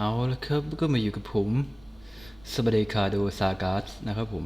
เอาละครับก็มาอยู่กับผมสบเดคาโดซาการ์สนะครับผม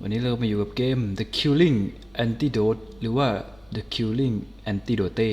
วันนี้เรามาอยู่กับเกม The Killing Antidote หรือว่า The Killing Antidote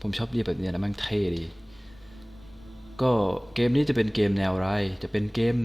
ผมชอบเรียกแบบนี้นะมันเท่ดี ก็เกมนี้จะเป็นเกมแนวไรจะเป็นเกม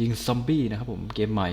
ยิงซอมบี้นะครับผม เกมใหม่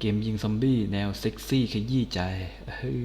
เกมยิงซอมบี้แนวเซ็กซี่ขยี้ใจเฮ้ย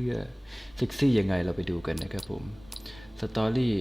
เซ็กซี่ยังไงเราไปดูกันนะครับผม สตอรี่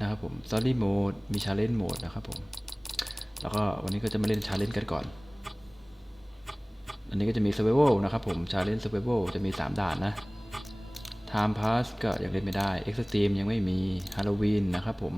นะครับผมสตอรี่โหมดมีชาเลนจ์โหมดนะครับผม แล้วก็วันนี้ก็จะมาเล่นชาเลนจ์กันก่อน อันนี้ก็จะมี Survival นะครับผมชาเลนจ์ Survival จะมี 3 ด่านนะ Time Pass ก็ยังเล่นไม่ได้ Extreme ยังไม่มี Halloween นะครับผม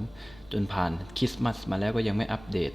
จนผ่านคริสต์มาสมาแล้วก็ยังไม่อัปเดต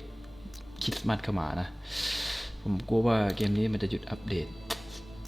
คริสต์มาสเข้ามานะ ผมกลัวว่าเกมนี้มันจะหยุดอัปเดต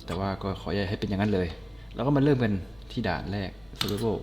แต่ว่าก็ขออย่าให้เป็นอย่างนั้นเลย แล้วก็มาเริ่มกันที่ด่านแรก Survival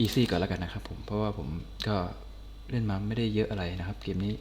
Easy ก่อนแล้วกันนะครับผมเพราะว่าผมก็เล่นมาไม่ได้เยอะอะไรนะครับ เกมนี้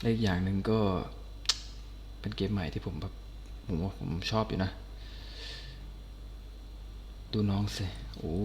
และอีกอย่างหนึ่งก็เป็นเกมใหม่ที่ผมแบบผมว่าผมชอบอยู่นะ ดูน้องสิโอ้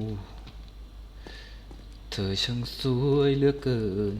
เธอช่างสวยเลือกเกิน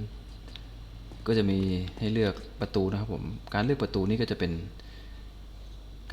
ก็จะมีให้เลือกประตูนะครับผมการเลือกประตูนี่ก็จะเป็น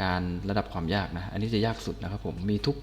การระดับความยากนะ อันนี้จะยากสุดนะครับผมมีทุก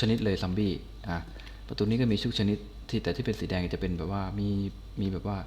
ชนิดเลยซอมบี้อะ ประตูนี้ก็มีทุกชนิดที่แต่ที่เป็นสีแดงจะเป็นแบบว่ามีมีแบบว่า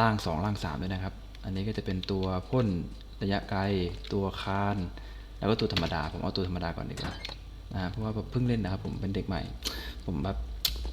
ล่างสองล่างสามด้วยนะครับ อันนี้ก็จะเป็นตัวพ่นระยะไกล ตัวคาน แล้วก็ตัวธรรมดา ผมเอาตัวธรรมดาก่อนดีกว่านะฮะเพราะว่าเพิ่งเล่นนะครับ ผมเป็นเด็กใหม่ ผมแบบ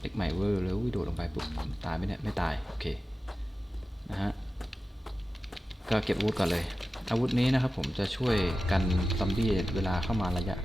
เด็กใหม่เวอร์เลยอุ้ยโดดลงไปปุ๊บตายไหมเนี่ยไม่ตายโอเคนะฮะก็เก็บอาวุธก่อนเลย อาวุธนี้นะครับ ผมจะช่วยกันซอมบี้เวลาเข้ามาระยะ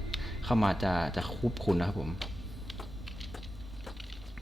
เข้ามาจะจะคุบคุณนะครับผม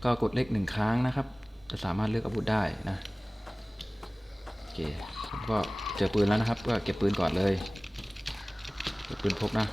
ก็กดเลขหนึ่งครั้งนะครับ จะสามารถเลือกอาวุธได้นะโอเคผมก็เจอปืนแล้วนะครับ ก็เก็บปืนก่อนเลยเก็บปืนพกนะ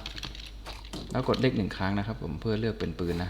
แล้วกดเลขหนึ่งครั้งนะครับ ผมเพื่อเลือกเป็นปืนนะ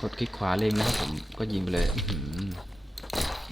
กดคลิกขวาเล็งนะครับ ผมก็ยิงไปเลยอื้อหือ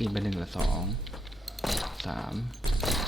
ยิงไปหนึ่งหรือสองสาม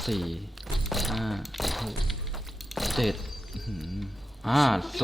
สี่ห้าหกเจ็ดอื้อหืออ่าโซ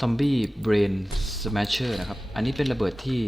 ซอมบี้เบรนสแมชเชอร์นะครับ อันนี้เป็นระเบิดที่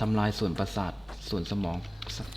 ทำลายส่วนประสาทส่วนสมอง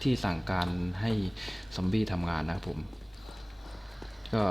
ที่สั่งการให้ซอมบี้ทำงานนะครับผม ก็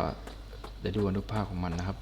เดี๋ยวดูอนุภาคของมันนะครับ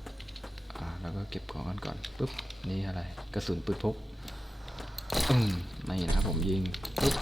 อ่าแล้วก็เก็บของกันก่อนปุ๊บนี่อะไรกระสุนปืนพกอืมนี่นะครับผมยิงปุ๊บ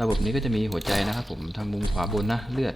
ระบบนี้ก็จะมีหัวใจนะครับผมทางมุมขวาบนนะเลือด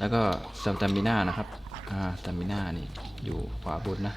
แล้วก็สตามิน่านะครับอ่าสตามิน่านี่อยู่ขวาบนนะ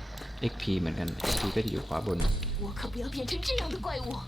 XP เหมือนกัน XP ก็จะอยู่ขวาบน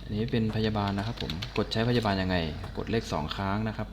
อันนี้เป็นพยาบาลนะครับผมกดใช้พยาบาลยังไง กดเลข 2 ครั้งนะครับ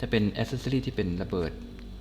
จะเป็นอสเซสซอรี่ที่เป็นระเบิด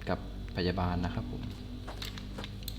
กับพยาบาลนะครับผม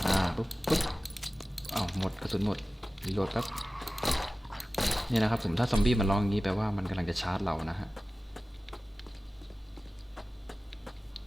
อ่าปุ๊บปุ๊บเอ้าหมดกระสุนหมดรีโหลดครับนี่นะครับผมถ้าซอมบี้มันร้องอย่างนี้แปลว่ามันกำลังจะชาร์จเรานะฮะ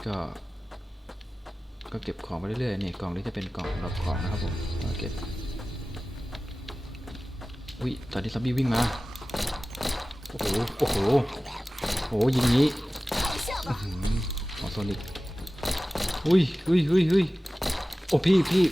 ก็ก็เก็บของไปเรื่อยๆนี่กล่องนี้จะเป็นกล่องรับของนะครับผมเก็บ อุ้ยตอนนี้ซอมบี้วิ่งมา โอ้โห โอ้โหโอ้โหยิงนี้，ของโซนิกอุ้ยอุ้ยอุ้ยอุ้ยโอ้พี่พี่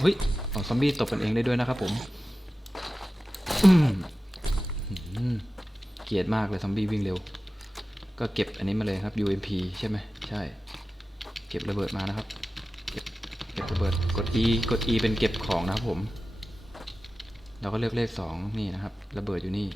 เฮ้ยของซอมบี้ตบกันเองได้ด้วยนะครับผมเกลียดมากเลยซอมบี้วิ่งเร็ว ก็เก็บอันนี้มาเลยครับ UMP ใช่ไหมใช่ เก็บระเบิดมานะครับ เก็บเก็บระเบิด กด E กด E เป็นเก็บของนะครับผม เราก็เลือกเลขสองนี่นะครับ ระเบิดอยู่นี่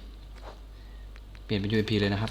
เปลี่ยนเป็น UMP เลยนะครับ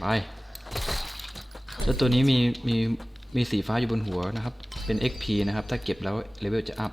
ไปแล้วตัวนี้มีมีมีสีฟ้าอยู่บนหัวนะครับ เป็น XP นะครับ ถ้าเก็บแล้วเลเวลจะอัพ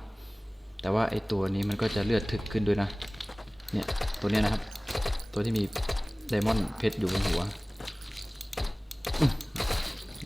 แต่ว่าไอตัวนี้มันก็จะเลือดถึกขึ้นด้วยนะ เนี่ย ตัวเนี้ยนะครับ ตัวที่มีไดมอนด์เพชรอยู่บนหัว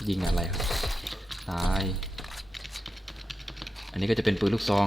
ยิงอะไรครับ ตาย อันนี้ก็จะเป็นปืนลูกซอง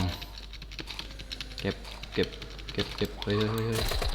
เก็บ เก็บ เก็บเก็บเฮ้ย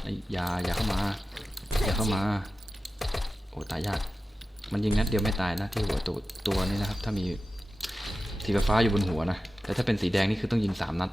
เฮ้ยอย่าอย่าเข้ามาอย่าเข้ามา โอ้ตายยาก มันยิงนัดเดียวไม่ตายนะที่หัวตัวตัวนี้นะครับ ถ้ามีสีฟ้าอยู่บนหัวนะแต่ถ้าเป็นสีแดงนี่คือต้องยิงสามนัด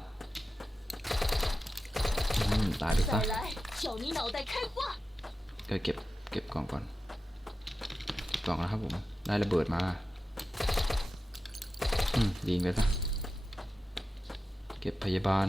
ตายไปซะเออเก็บเก็บกล่องก่อนกล่องนะครับผมได้ระเบิดมาอืมยิงไปซะเก็บพยาบาล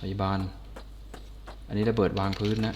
พยาบาล อันนี้ระเบิดวางพื้นนะ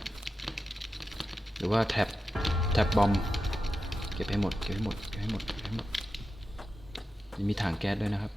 หรือว่าแท็บ แท็บบอม เก็บให้หมด เก็บให้หมด เก็บให้หมด เก็บให้หมด มีถังแก๊สด้วยนะครับ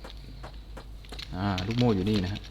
อ่า ลูกโม่อยู่นี่นะฮะ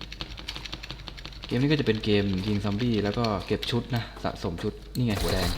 เกมนี้ก็จะเป็นเกมยิงซอมบี้แล้วก็เก็บชุดนะ สะสมชุด นี่ไงหัวแดง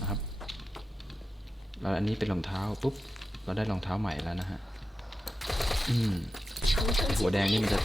นะครับ แล้วอันนี้เป็นรองเท้าปุ๊บ เราได้รองเท้าใหม่แล้วนะฮะ อืมหัวแดงนี่มันจะ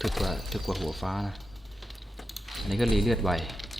ถึกกว่าถึกกว่าหัวฟ้านะ อันนี้ก็รีเลือดไว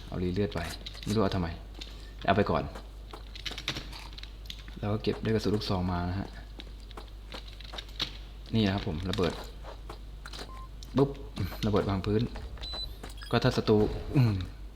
เอารีเลือดไปไม่รู้เอาทำไม เอาไปก่อน แล้วก็เก็บด้วยกระสุนลูกซองมานะฮะ นี่นะครับผมระเบิด ปุ๊บ ระเบิดวางพื้น ก็ถ้าศัตรู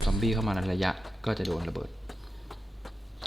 ซอมบี้เข้ามาในระยะ ก็จะโดนระเบิด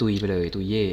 ตุยไปเลย ตุยเย่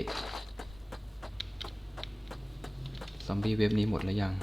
ซอมบี้เว็บนี้หมดแล้วยัง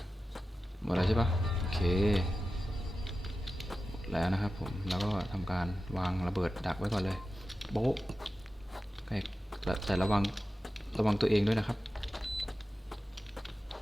หมดแล้วใช่ปะโอเค แล้วนะครับผมแล้วก็ทำการวางระเบิดดักไว้ก่อนเลยโบ๊ะแต่ระวังระวังตัวเองด้วยนะครับ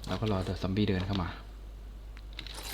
แล้วก็รอเดี๋ยวซอมบี้เดินเข้ามา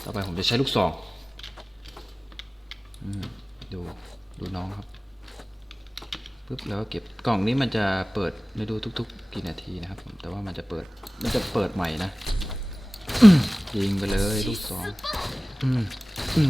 ต่อไปผมจะใช้ลูกซองอดูดูน้องครับปุ๊บแล้วก็เก็บกล่องนี้มันจะเปิดไม่รู้ทุก ๆ กี่นาทีนะครับผมแต่ว่ามันจะเปิดมันจะเปิดใหม่นะ ยิงไปเลยลูกสองอืมอื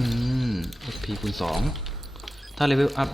มพีคูณสองถ้าเลเวลอัพ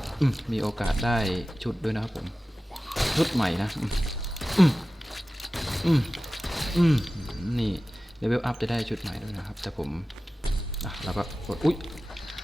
มีโอกาสได้ชุดด้วยนะครับผม ชุดใหม่นะอืมอืมอืมนี่เลเวลอัพจะได้ชุดใหม่ด้วยนะครับ แต่ผมอะเราก็กดอุ้ย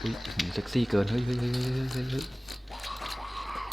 อุ้ยเซ็กซี่เกินเฮ้ยเฮ้ยเฮ้ยเฮ้ยเฮ้ยเฮ้ย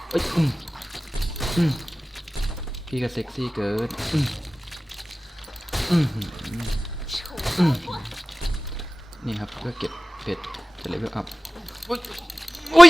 เฮ้ยอืมอืมพี่ก็เซ็กซี่เกินอืมอืม นี่ครับเพื่อเก็บเพชรจะเลเวลอัพอุ้ยอุ้ย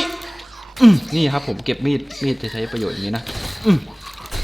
อืมนี่ครับผมเก็บมีดมีดจะใช้ประโยชน์อย่างนี้นะอืม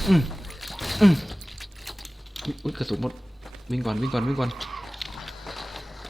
อืมอืมอุ๊ยอุ้ยกระสุนหมดวิ่งก่อนวิ่งก่อนวิ่งก่อน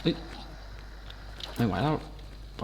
เฮ้ยไม่ไหวแล้วไป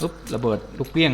ปึ๊บระเบิดลูกเปี้ยง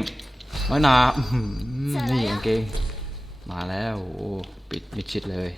น้อยหนาอื้อหือนี่กางเกงมาแล้วโอ้ปิดมิดชิดเลย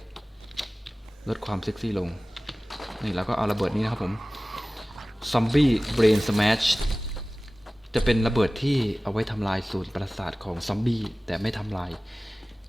ลดความเซ็กซี่ลง นี่แล้วก็เอาระเบิดนี้นะครับผมซอมบี้เบรนสแมชจะเป็นระเบิดที่เอาไว้ทำลายศูนย์ประสาทของซอมบี้แต่ไม่ทำลาย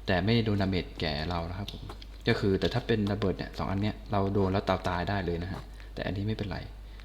แต่ไม่โดนดาเมจแก่เรานะครับผมก็คือแต่ถ้าเป็นระเบิดเนี่ยสองอันเนี้ยเราโดนแล้วตายตายได้เลยนะฮะแต่อันนี้ไม่เป็นไร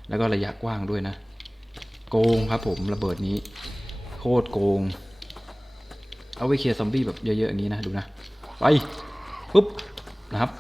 แล้วก็ระยะกว้างด้วยนะ โกงครับผมระเบิดนี้ โคตรโกง เอาไว้เคลียร์ซอมบี้แบบเยอะๆอย่างนี้นะดูนะไปปุ๊บนะครับ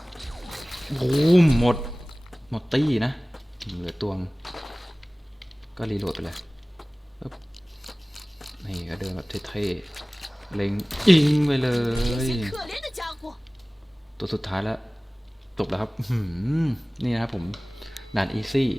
บูมหมด มดตี้นะ เหลือตัวงก็รีโหลดไปเลยนี่ก็เดินแบบเท่ๆ เล็งยิงไปเลย ตัวสุดท้ายแล้ว จบแล้วครับนี่นะครับผม ด่านอีซี่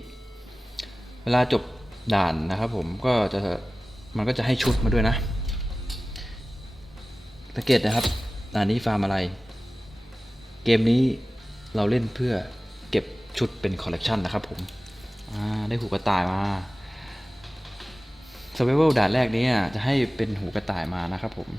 เวลาจบด่านนะครับผมก็จะมันก็จะให้ชุดมาด้วยนะสังเกตนะครับด่านนี้ฟาร์มอะไร เกมนี้เราเล่นเพื่อเก็บ ชุดเป็นคอลเลกชันนะครับผมได้หูกระต่ายมา s u r v i v a l ด่านแรกนี้จะให้เป็นหูกระต่ายมานะครับผม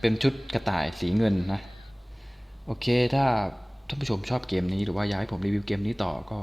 เป็นชุดกระต่ายสีเงินนะ โอเคถ้าท่านผู้ชมชอบเกมนี้หรือว่าอยากให้ผมรีวิวเกมนี้ต่อก็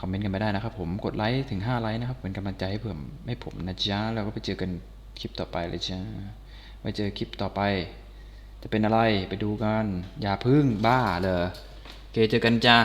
คอมเมนต์กันไปได้นะครับผมกดไลค์ถึง 5 ไลค์นะครับเป็นกำลังใจให้ผมให้ผมนะจ๊ะแล้วก็ไปเจอกันคลิปต่อไปเลยจ้าไว้เจอคลิปต่อไป จะเป็นอะไรไปดูกัน อย่าพึ่งบ้าเลย เคเจอกันจ้า